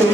On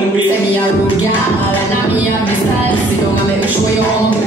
the beat. Say me a rude girl and I me have the style. Sit down and make me show you how.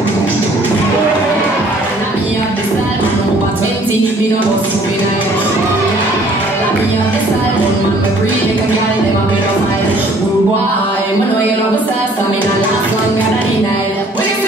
Breathe like a girl, them a me no file. Good boy, me know you love the style. So me no last longer than the night. When you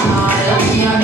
smile,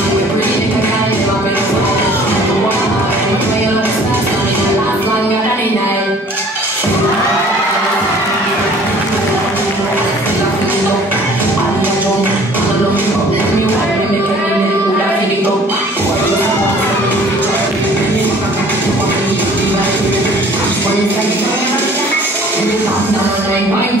Bye.